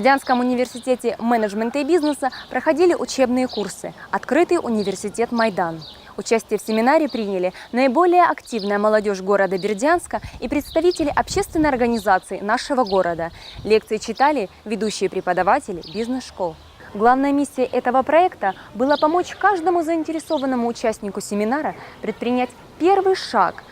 Бердянском университете менеджмента и бизнеса проходили учебные курсы «Открытый университет Майдан». Участие в семинаре приняли наиболее активная молодежь города Бердянска и представители общественной организации нашего города. Лекции читали ведущие преподаватели бизнес-школ. Главная миссия этого проекта была помочь каждому заинтересованному участнику семинара предпринять первый шаг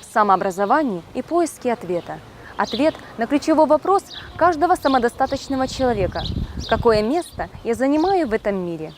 в самообразовании и поиске ответа. Ответ на ключевой вопрос каждого самодостаточного человека. Какое место я занимаю в этом мире?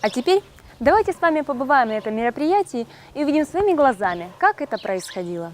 А теперь давайте с вами побываем на этом мероприятии и увидим своими глазами, как это происходило.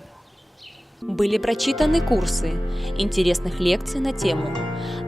Были прочитаны курсы интересных лекций на тему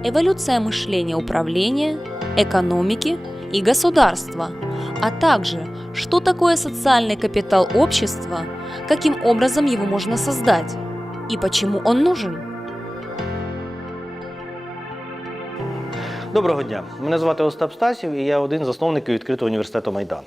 «Эволюция мышления управления», «Экономики» и «Государства», а также «Что такое социальный капитал общества», «Каким образом его можно создать» и «Почему он нужен». Доброго дня. Мене звати Остап Стасів і я один з засновників відкритого університету Майдану.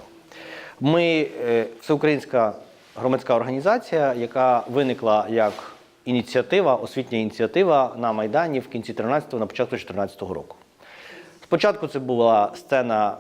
Ми е, всеукраїнська громадська організація, яка виникла як ініціатива, освітня ініціатива на Майдані в кінці 13-го, на початку 14-го року. Спочатку це була сцена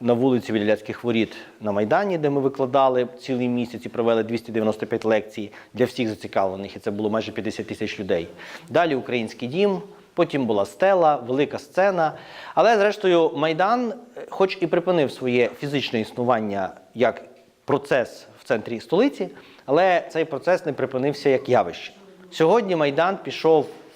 на вулиці Вілляцьких воріт на Майдані, де ми викладали цілий місяць і провели 295 лекцій для всіх зацікавлених, і це було майже 50 тисяч людей. Далі Український дім, потім була стела, велика сцена. Але, зрештою, Майдан, е, хоч і припинив своє фізичне існування як процес в центрі столиці, але цей процес не припинився як явище. Сьогодні Майдан пішов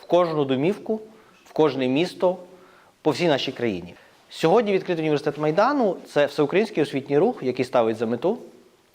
в кожну домівку, в кожне місто по всій нашій країні. Сьогодні відкритий університет Майдану це всеукраїнський освітній рух, який ставить за мету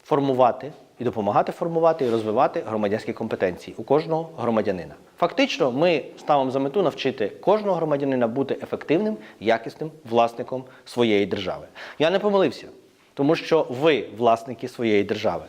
формувати і допомагати формувати і розвивати громадянські компетенції у кожного громадянина. Фактично, ми ставимо за мету навчити кожного громадянина бути ефективним, якісним власником своєї держави. Я не помилився, тому що ви власники своєї держави.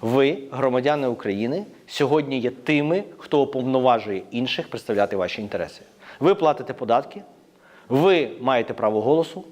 Ви, громадяни України, сьогодні є тими, хто уповноважує інших представляти ваші інтереси. Ви платите податки, ви маєте право голосу,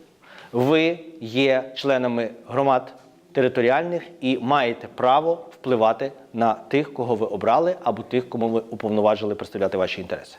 ви є членами громад територіальних і маєте право впливати на тих, кого ви обрали, або тих, кому ви уповноважили представляти ваші інтереси.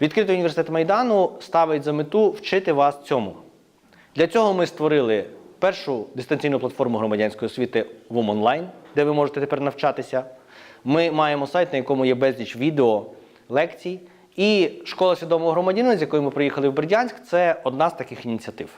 Відкритий університет Майдану ставить за мету вчити вас цьому. Для цього ми створили першу дистанційну платформу громадянської освіти онлайн, де ви можете тепер навчатися. Ми маємо сайт, на якому є безліч відео, лекцій. І школа свідомого громадянина, з якою ми приїхали в Бердянськ, це одна з таких ініціатив.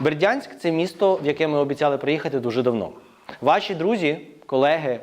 Бердянськ це місто, в яке ми обіцяли приїхати дуже давно. Ваші друзі, колеги,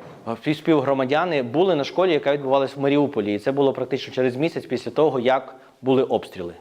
співгромадяни були на школі, яка відбувалася в Маріуполі. І це було практично через місяць після того, як були обстріли.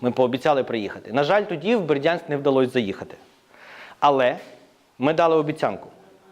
Ми пообіцяли приїхати. На жаль, тоді в Бердянськ не вдалося заїхати. Але ми дали обіцянку.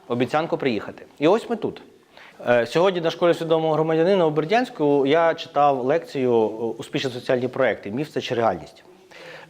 Обіцянку приїхати. І ось ми тут. Е, Сьогодні на школі свідомого громадянина у Бердянську я читав лекцію Успішні соціальні проекти Міф це чи реальність.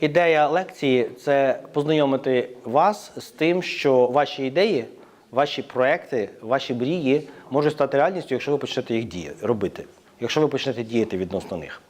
Ідея лекції це познайомити вас з тим, що ваші ідеї, ваші проекти, ваші мрії можуть стати реальністю, якщо ви почнете їх діяти, робити, якщо ви почнете діяти відносно них.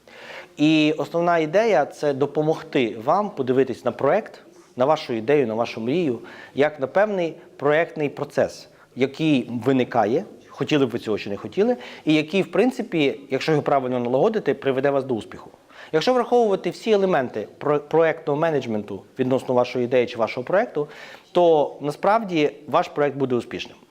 І основна ідея це допомогти вам подивитись на проект, на вашу ідею, на вашу мрію, як на певний проектний процес, який виникає, хотіли б ви цього чи не хотіли, і який, в принципі, якщо його правильно налагодити, приведе вас до успіху. Якщо враховувати всі елементи про- проектного менеджменту відносно вашої ідеї чи вашого проекту, то насправді ваш проект буде успішним.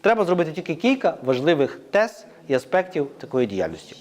Треба зробити тільки кілька важливих тез і аспектів такої діяльності.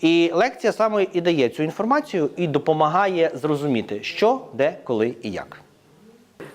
І лекція саме і дає цю інформацію і допомагає зрозуміти, що, де, коли і як.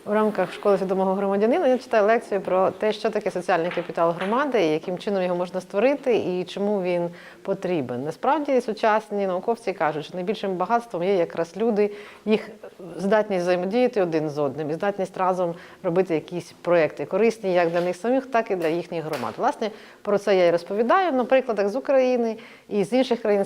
У рамках школи свідомого громадянина я читаю лекцію про те, що таке соціальний капітал громади, яким чином його можна створити і чому він потрібен. Насправді сучасні науковці кажуть, що найбільшим багатством є якраз люди, їх здатність взаємодіяти один з одним і здатність разом робити якісь проекти корисні як для них самих, так і для їхніх громад. Власне, про це я і розповідаю на прикладах з України і з інших країн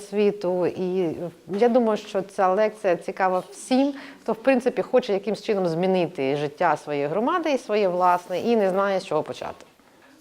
світу. І я думаю, що ця лекція цікава всім, хто в принципі хоче якимось чином змінити життя своєї громади і своє власне, і не знає, з чого почати.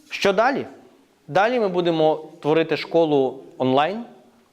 Що далі? Далі ми будемо творити школу онлайн,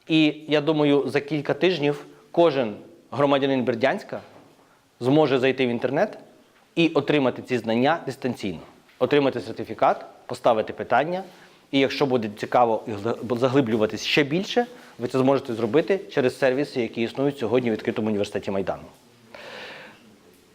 і я думаю, за кілька тижнів кожен громадянин Бердянська зможе зайти в інтернет і отримати ці знання дистанційно, отримати сертифікат, поставити питання І якщо буде цікаво заглиблюватись ще більше, ви це зможете зробити через сервіси, які існують сьогодні в відкритому університеті Майдану.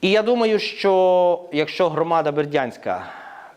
І я думаю, що якщо громада Бердянська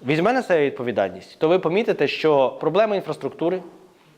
візьме на себе відповідальність, то ви помітите, що проблеми інфраструктури,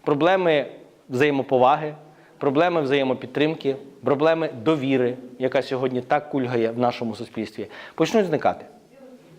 проблеми взаємоповаги, проблеми взаємопідтримки, проблеми довіри, яка сьогодні так кульгає в нашому суспільстві, почнуть зникати.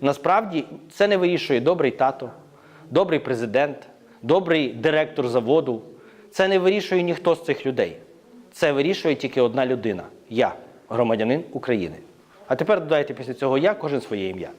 Насправді це не вирішує добрий тато, добрий президент, добрий директор заводу. Це не вирішує ніхто з цих людей. Це вирішує тільки одна людина я, громадянин України. А тепер додайте після цього я кожен своє ім'я.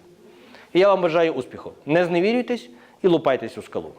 І я вам бажаю успіху. Не зневірюйтесь і лупайтесь у скалу.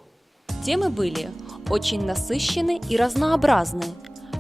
Темы были очень насыщенны и разнообразны,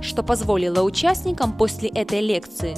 что позволило участникам после этой лекции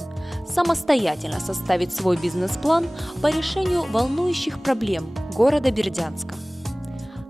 самостоятельно составить свой бизнес-план по решению волнующих проблем города Бердянска.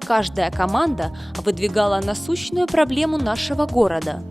Каждая команда выдвигала насущную проблему нашего города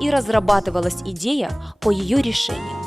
и разрабатывалась идея по ее решению.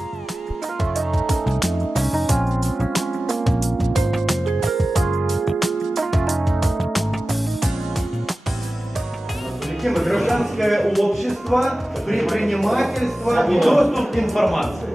Тема гражданское общество, предпринимательство и доступ к информации.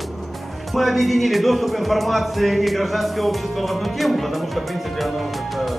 Мы объединили доступ к информации и гражданское общество в одну тему, потому что, в принципе, оно как-то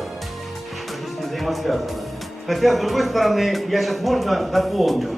практически взаимосвязано. Хотя, с другой стороны, я сейчас можно дополню.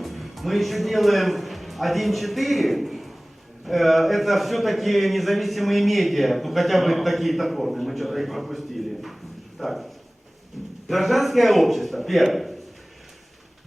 Мы еще делаем 1.4, Э, это все-таки независимые медиа, ну хотя бы такие топорные, мы что-то их пропустили. Так. Гражданское общество, первое.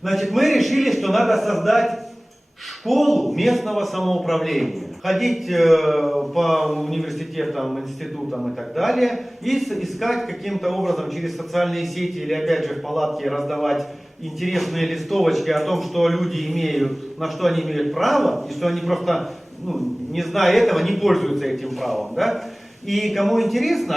Значит, мы решили, что надо создать школу местного самоуправления. Ходить э, по университетам, институтам и так далее. И искать каким-то образом через социальные сети или опять же в палатке раздавать интересные листовочки о том, что люди имеют, на что они имеют право, и что они просто, ну, не зная этого, не пользуются этим правом. Да? И кому интересно,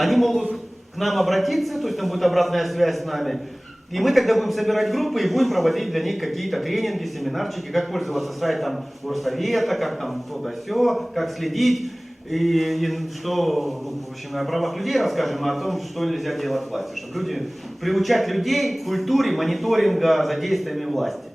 они могут к нам обратиться, то есть там будет обратная связь с нами. И мы тогда будем собирать группы и будем проводить для них какие-то тренинги, семинарчики, как пользоваться сайтом горсовета, как там то да сё, как следить. И, и что, ну, в общем, о правах людей расскажем, а о том, что нельзя делать власти. Чтобы люди, приучать людей к культуре мониторинга за действиями власти.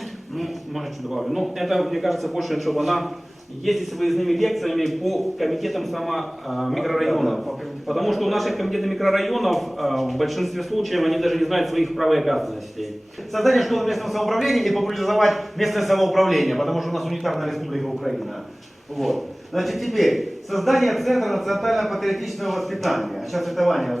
Ну, может, что добавлю. Ну, это, мне кажется, больше, чтобы она ездит с выездными лекциями по комитетам само а, микрорайонов. Потому что у наших комитетов микрорайонов а, в большинстве случаев они даже не знают своих прав и обязанностей. Создание школы местного самоуправления и популяризовать местное самоуправление, потому что у нас унитарная республика Украина. Вот. Значит, теперь создание Центра национально-патриотичного воспитания. А сейчас это Ваня.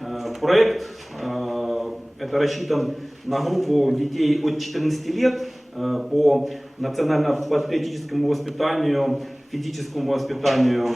Э, Проект э, это рассчитан на группу детей от 14 лет э, по национально-патриотическому воспитанию, физическому воспитанию.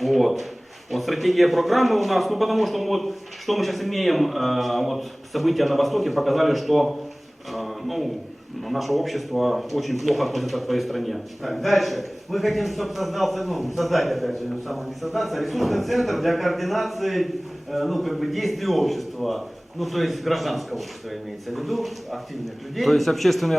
Вот. Вот стратегия программы у нас, ну потому что вот, что мы сейчас имеем, э, вот события на Востоке показали, что э, ну, наше общество очень плохо относится к своей стране. Так, дальше. Мы хотим, чтобы создался, ну, создать, опять же, ну, самое не создаться, ресурсный центр для координации, э, ну, как бы действий общества. Ну, то есть гражданского общества имеется в виду, активных людей. То есть общественные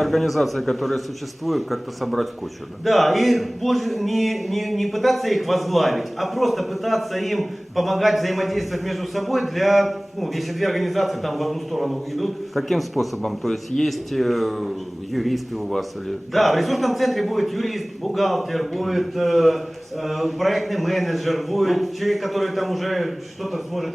организации, которые существуют, как-то собрать в кучу. Да? Да, и больше не, не, не пытаться их возглавить, а просто пытаться им помогать взаимодействовать между собой для, ну, если две организации там в одну сторону идут. Каким способом? То есть есть э, юристы у вас или... Да, в ресурсном центре будет юрист, бухгалтер, будет э, э, проектный менеджер, будет человек, который там уже что-то сможет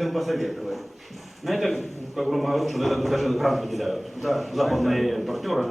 им посоветовать. На это, как бы говорю, что это даже грант выделяют. Да. Западные партнеры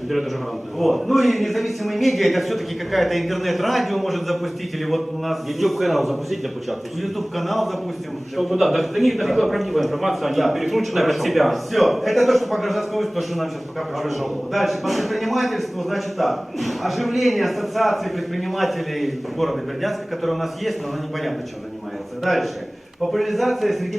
выделяют даже гранты. Вот. Ну и независимые медиа, это все-таки какая-то интернет-радио может запустить, или вот у нас YouTube канал запустіть для початку. YouTube канал запустим. Чтобы, да, до, них доходила правдивая информация, а Да. под Хорошо. себя. Все, это то, что по гражданскому то, что нам сейчас пока пришло. Дальше, по предпринимательству, значит так. Оживление ассоциации предпринимателей города Бердянска, которая у нас есть, но она непонятно чем занимается. Дальше. Популяризация среди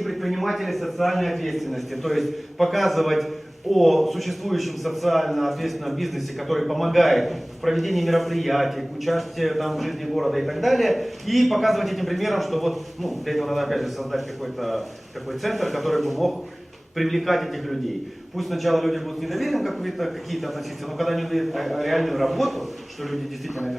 предпринимателей социальной ответственности, то есть показывать о существующем социально ответственном бизнесе, который помогает в проведении мероприятий, участии там, в жизни города и так далее, и показывать этим примером, что вот, ну, для этого надо опять же создать какой-то такой центр, который бы мог привлекать этих людей. Пусть сначала люди будут недоверием какие-то какие относиться, но когда они увидят э, реальную работу, что люди действительно это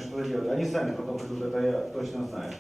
что-то делают, они сами потом придут, это я точно знаю.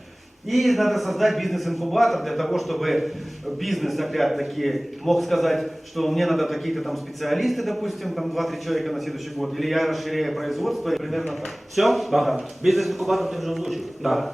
И надо создать бизнес-инкубатор для того, чтобы бизнес, опять-таки, мог сказать, что мне надо такие-то там специалисты, допустим, там 2-3 человека на следующий год, или я расширяю производство, и примерно так. Все? Да. Бізнес-інкубатор ти вже озвучив? Да.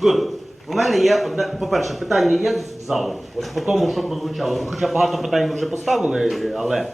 Good. У мене є одне, по-перше, питання є з залу. Ось по тому, що прозвучало. Ну, Хоча багато питань ви вже поставили, але.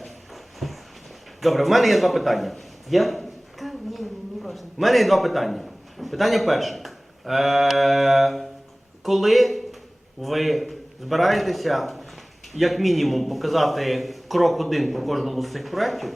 Добре, в мене є два питання. Є? Та ні, не важно. У мене є два питання. Питання перше. Е, коли ви збираєтеся, як мінімум, показати крок один по кожному з цих проєктів,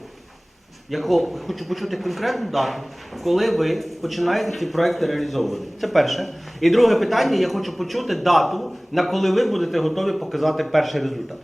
я хочу почути конкретну дату, коли ви починаєте ці проекти реалізовувати. Це перше. І друге питання, я хочу почути дату, на коли ви будете готові показати перший результат.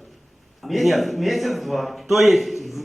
Месяц, месяц-два. Тобто,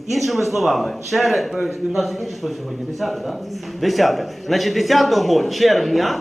іншими словами, чере... у нас яке число сьогодні? 10, так? 10. Значить, 10 червня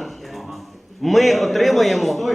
ми отримаємо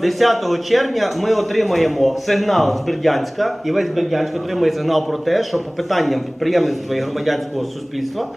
10 червня ми отримаємо сигнал з Бердянська, і весь Бердянськ отримує сигнал про те, що по питанням підприємництва і громадянського суспільства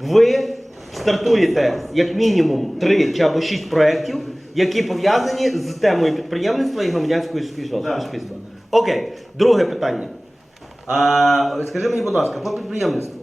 ви стартуєте як мінімум 3 чи або 6 проєктів, які пов'язані з темою підприємництва і громадянського суспільства. Суспільства. Окей, друге питання. А, скажи мені, будь ласка, по підприємництву.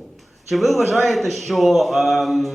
Чи ви вважаєте, що ем,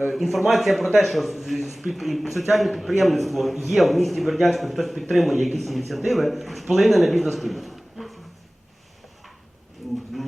е, інформація про те, що з- з- соціальне підприємництво є в місті Бердянську, хтось підтримує якісь ініціативи, вплине на бізнес-клімат?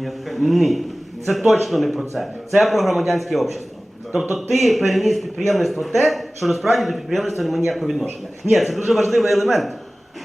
Нет, конечно. Ні. Це точно не про це. Це про громадянське общество. Тобто ти переніс підприємництво те, що насправді до підприємництва немає ніякого відношення. Ні, це дуже важливий елемент.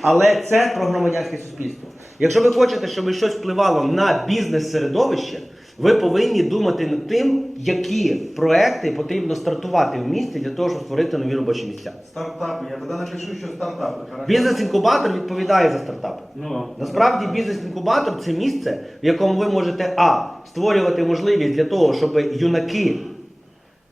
Але це про громадянське суспільство. Якщо ви хочете, щоб щось впливало на бізнес-середовище, ви повинні думати над тим, які проекти потрібно стартувати в місті для того, щоб створити нові робочі місця. Стартапы. Я тогда напишу стартапы. хорошо? Бізнес-інкубатор відповідає за стартапи. Ну, Насправді бізнес-інкубатор це місце, в якому ви можете а. створювати можливість для того, щоб юнаки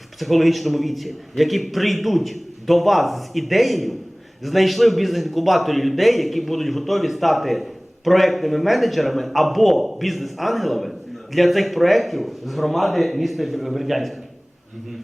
в психологічному віці, які прийдуть до вас з ідеєю, знайшли в бізнес-інкубаторі людей, які будуть готові стати проектними менеджерами або бізнес-ангелами для цих проєктів з громади міста Бердянська.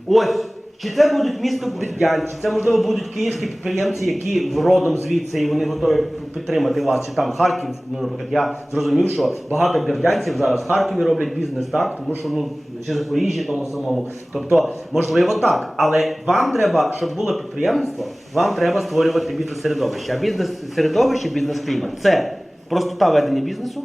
Ось. Чи це будуть місто Бердянськ, чи це можливо будуть київські підприємці, які родом звідси і вони готові підтримати вас, чи там Харків, ну, наприклад, я зрозумів, що багато бердянців зараз в Харкові роблять бізнес, так, тому що ну чи Запоріжжі тому самому. Тобто, можливо, так. Але вам треба, щоб було підприємництво, вам треба створювати бізнес-середовище. А бізнес-середовище, бізнес-клімат це простота ведення бізнесу,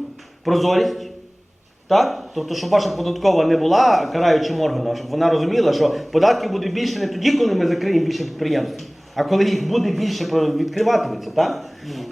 прозорість. Так? Тобто, щоб ваша податкова не була караючим органом, щоб вона розуміла, що податків буде більше не тоді, коли ми закриємо більше підприємств, а коли їх буде більше відкриватиметься. Так?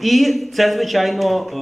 І це, звичайно, е,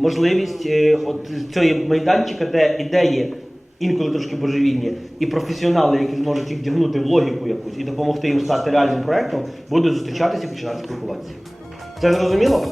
можливість е, от цієї майданчика, де ідеї інколи трошки божевільні, і професіонали, які зможуть їх вдягнути в логіку якусь і допомогти їм стати реальним проєктом, будуть зустрічатися і починати спілкуватися. Це зрозуміло?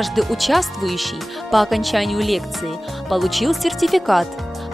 Каждый участвующий по окончанию лекции получил сертификат,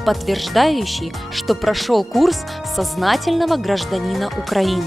подтверждающий, что прошел курс сознательного гражданина Украины.